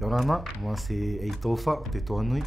Yorana, moi c'est Eitofa Tetoanui.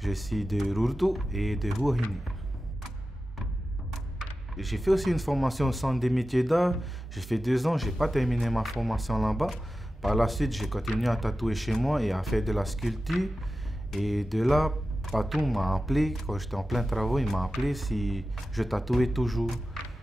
Je suis de Rurtu et de Huahini. J'ai fait aussi une formation au centre des métiers d'art. J'ai fait deux ans, j'ai pas terminé ma formation là-bas. Par la suite, j'ai continué à tatouer chez moi et à faire de la sculpture. Et de là, Patou m'a appelé, quand j'étais en plein travaux, il m'a appelé si je tatouais toujours.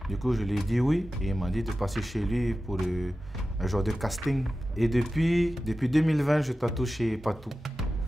Du coup, je lui ai dit oui et il m'a dit de passer chez lui pour euh, un genre de casting. Et depuis, depuis 2020, je tatoue chez Patou.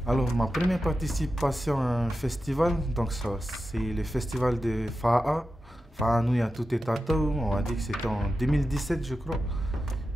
Alors, ma première participation à un festival, donc ça, c'est le festival de Fa'a. Fa'a a tout est tatou. On va dire que c'était en 2017, je crois.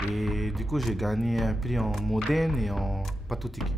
Et du coup, j'ai gagné un prix en moderne et en patoutiki.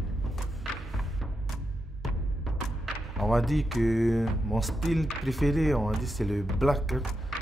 On va dire que mon style préféré, on va dire, c'est le black. hein.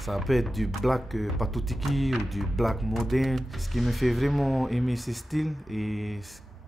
Ça peut être du black euh, patoutiki ou du black moderne. Ce qui me fait vraiment aimer ce style, et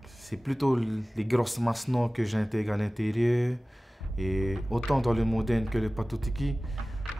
c'est plutôt les grosses masses noires que j'intègre à l'intérieur. Et autant dans le moderne que le patoutiki.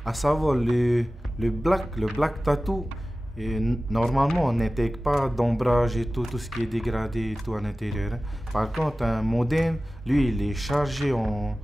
À savoir, le, le black, le black tattoo, et normalement, on n'intègre pas d'ombrage et tout, tout ce qui est dégradé et tout à l'intérieur. hein. Par contre, un moderne, lui, il est chargé en,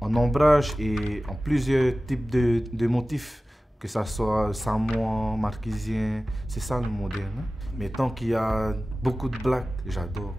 en ombrage et en plusieurs types de, de motifs, que ce soit samoan, marquisien, c'est ça le moderne. hein. Mais tant qu'il y a beaucoup de black, j'adore.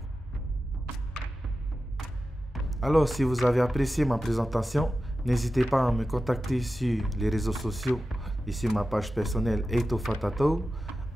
Alors, si vous avez apprécié ma présentation, n'hésitez pas à me contacter sur les réseaux sociaux et sur ma page personnelle Eito Fatato.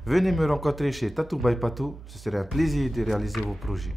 Venez me rencontrer chez Tattoo by Patou, ce serait un plaisir de réaliser vos projets.